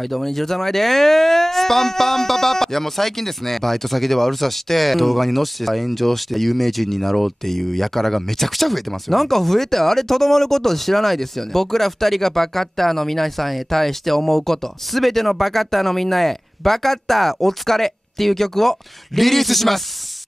はいどうも日常侍でーす。スパンパンパパパ。いやもう最近ですねバイト先で悪さして、動画に載せて炎上して有名人になろうっていう輩がめちゃくちゃ増えてますよ、なんか増えてあれとどまることを知らないですよね。僕ら二人がバカッターの皆さんへ対して思うこと。すべてのバカッターのみんなへバカッターお疲れっていう曲をリリースします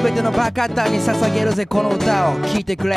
すべてのバカッターに捧げるぜこの歌を。聴いてくれ。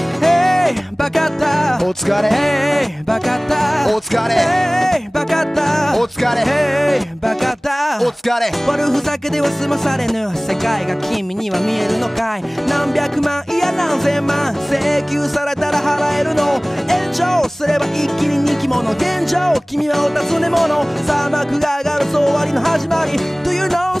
Hey バカッタ。ーお疲れ。Hey バカッタ。ーお疲れ。Hey バカッタ。ーお疲れ。Hey バカッタ。ーお疲れ。悪ふざけでは済まされぬ世界が君には見えるのかい。何百万いや何千万請求されたら払えるの。炎上すれば一気に人気者。現状君はお尋ね者。砂漠が上がる総割りの始まり。Do you know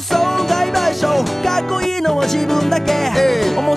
損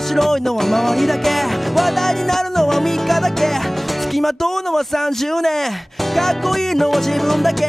白いのは周りだけ。話題になるのは3日だけ。付きまとうのは30年。かっこいいのは自分だけ。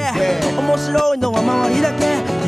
面白いのは周りだけ。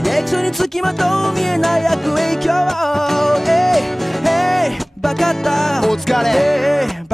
ディレクションにつきまとう見えない悪影響。えいえいバカッタお疲れ。え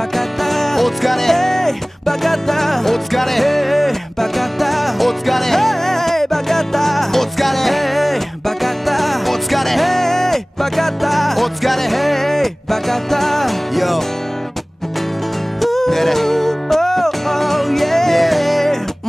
ね。れ Oh, oh, yeah. う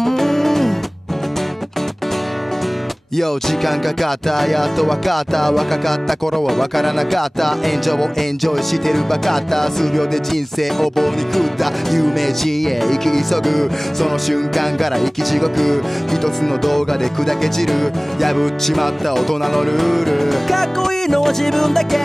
ん。よ時間かかった。やっと分かった。若かった。頃は分からなかった。炎上をエンジョイしてるバカった。数秒で人生を棒に食った。有名人へ行き急ぐ。その瞬間から生き地獄。一つの動画で砕け散る。破っちまった大人のルール。かっこいいのは自分だけ、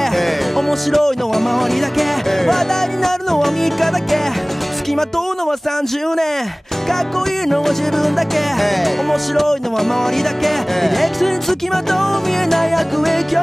面白いのは周りだけ、話題になるのは3日だけ隙間とうのは30年かっこいいのは自分だけ、hey. 面白いのは周りだけ、hey. 履歴に隙間と見えない悪影響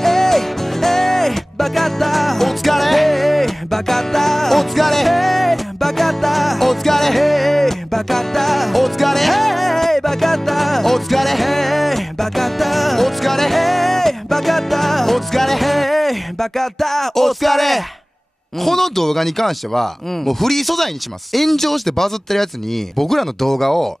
hey. Hey. バカだお疲れ、hey. バカだお疲れ、hey. バカだお疲れ、hey. バカだお疲れ、hey. バカだお疲れ、hey. バカだお疲れ、hey. バカだお疲れ、hey. バカお疲れこの動画に関しては、んもうフリー素材にします。炎上してバズってるやつに、僕らの動画を、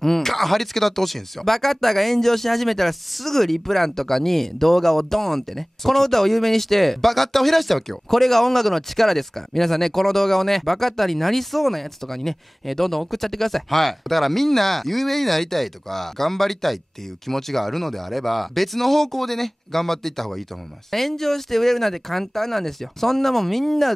うんガーン貼り付けたってほしいんですよ。バカッターが炎上し始めたらすぐリプランとかに動画をドーンってねこの歌を有名にしてバカッタを減らしたわけよ。これが音楽の力ですから皆さんねこの動画をねバカッターになりそうなやつとかにね、えーどんどん送っちゃってくださいはい。だからみんな、有名になりたいとか、頑張りたいっていう気持ちがあるのであれば、別の方向でね、頑張っていった方がいいと思います。炎上して売れるなんて簡単なんですよそんなもんみんな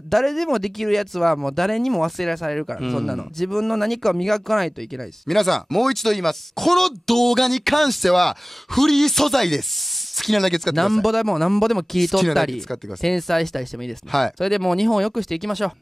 誰でもできるやつはもう誰にも忘れされるから、うん。そんなの。自分の何かを磨かないといけないです皆さん、もう一度言います。この動画に関しては、フリー素材です。好きなだけ使ってください。なんぼでもなんぼでも切り取った好きなだけり使ってください。転載したりしてもいいですね、はい。それでもう日本を良くしていきましょう。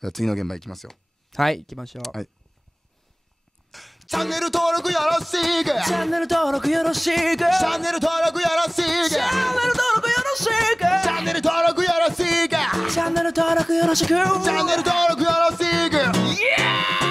じゃあ次の現場いきますよ。はい行きましょう、はい。チャンネル登録よろしく。チャンネル登録よろしく。チャンネルチャンネル登録よャンネル登録よろしく。チャンネル登録よろしく。イエーイ！